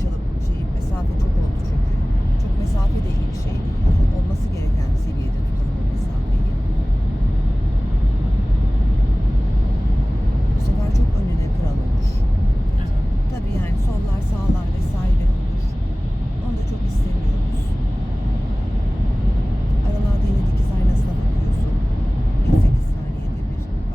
çalıp şeyi mesafe çok oldu çünkü. Çok mesafe de iyi bir şey. Olması gereken seviyede tutulma mesafe.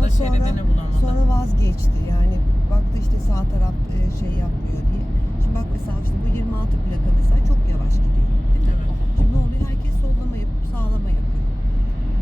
Ama da sonra, bulamadı. Sonra vazgeçti yani. Baktı işte sağ taraf e, şey yapmıyor diye. Şimdi bak mesela işte bu 26 plaka mesela çok yavaş gidiyor. Evet. Şimdi ne oluyor? Herkes sollama yapıp sağlama yapıyor.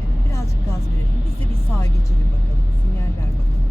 E, birazcık gaz verelim. Biz de bir sağa geçelim bakalım. Sinyaller bakalım.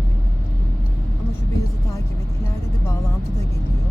Ama şu beyazı takip et. İleride de bağlantı da geliyor.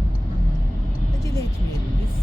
Acele etmeyelim biz.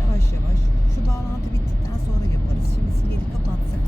Yavaş yavaş. Şu bağlantı bittikten sonra yaparız. Şimdi sinyali kapatsak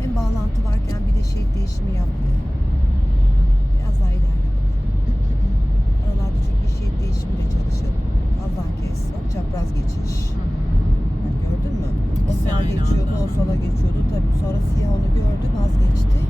hem bağlantı varken bir de şerit değişimi yapmayalım. geçiyor, konsola geçiyordu. Tabii sonra siyah onu gördü, vazgeçti.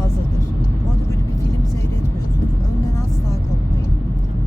Fazladır. Orada böyle bir film seyretmiyorsunuz. Önden asla korkmayın.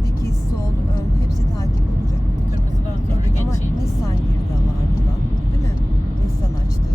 Dikiz, sol, ön hepsi takip olacak. Kırmızıdan sonra Evet ama geçeyim. Nissan girdi ama arkadan. Değil mi? Nissan açtı.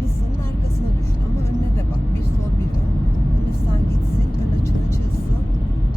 Nissan'ın arkasına düşün ama önüne de bak. Bir sol bir ön. O Nissan gitsin, ön açın açılsın.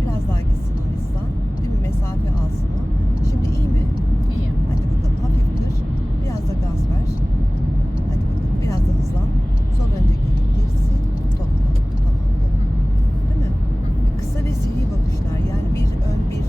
Biraz daha gitsin o Nissan. Değil mi? Mesafe alsın o. Şimdi iyi mi? İyi. Hadi bakalım hafiftir. Biraz da gaz ver. Hadi bakalım biraz da hızlan. Sol öndeki girsin. Topla. Tamam. Değil mi? Kısa ve seri bakışlar. Yani bir ön bir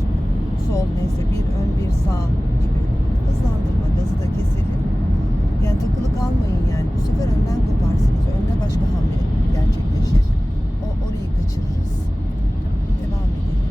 sol neyse bir ön bir sağ gibi. Hızlandırma. Gazı da keselim. Yani takılı kalmayın yani. Bu sefer önden koparsınız. Önde başka hamle gerçekleşir. O orayı kaçırırız. Devam edelim.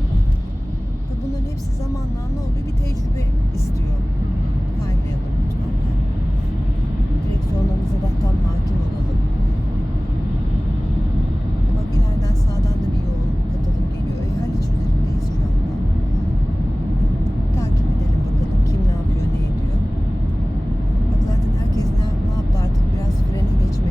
Ve bunların hepsi zamanla ne oluyor? Bir tecrübe istiyor.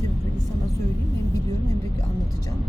Sebebini sana söyleyeyim. Hem biliyorum hem de anlatacağım.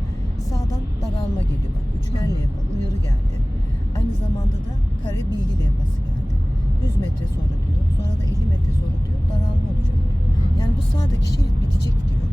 Sağdan daralma geliyor bak. Üçgen levha, uyarı geldi. Aynı zamanda da kare bilgi levhası geldi. 100 metre sonra diyor. Sonra da 50 metre sonra diyor. Daralma olacak. Yani bu sağdaki şerit bitecek diyor.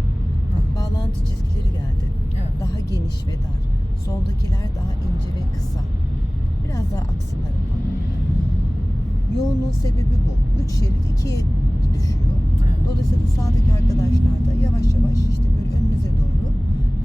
Bak bağlantı çizgileri geldi. Evet. Daha geniş ve dar. Soldakiler daha ince ve kısa. Biraz daha aksınlar ama. Yoğunluğun sebebi bu. Üç şerit ikiye düşüyor. Dolayısıyla sağdaki arkadaşlar da yavaş yavaş işte böyle önünüze doğru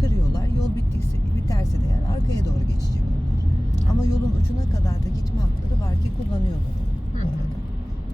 kırıyorlar. Yol bittikse, biterse de eğer arkaya doğru geçecek onlar. Ama yolun ucuna kadar da gitme hakları var ki kullanıyorlar onu bu Hı hı. arada.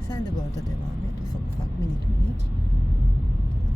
Sen de bu arada devam et. Ufak ufak minik minik.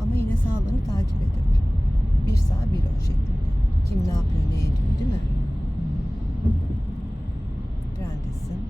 Ama yine sağlarını takip hep. Bir sağ bir ön şeklinde. Kim ne yapıyor ne ediyor değil mi? Frendesin.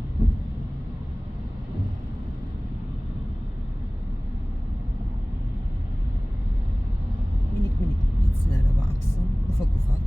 Minik minik gitsin araba aksın. Ufak ufak.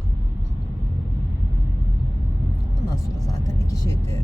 Ondan sonra zaten iki şeyde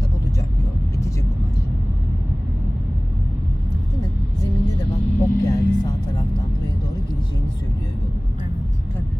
de olacak yol. Bitecek olay. Değil mi? Zeminde de bak ok geldi sağ taraftan. Buraya doğru gireceğini söylüyor yolun. Evet. Tabii.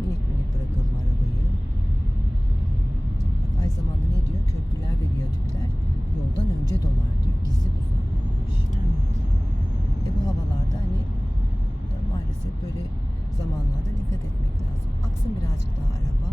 Minik minik bırakalım arabayı. Bak aynı zamanda ne diyor? Köprüler ve viyadükler yoldan önce dolar diyor. Gizli buzlanmış. E bu havalarda hani maalesef böyle zamanlarda dikkat etmek lazım. Aksın birazcık daha araba.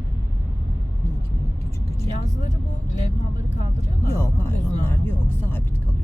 Küçük küçük. Yazları bu levhaları kaldırıyorlar Yok mı? hayır onlar yok sabit kalıyor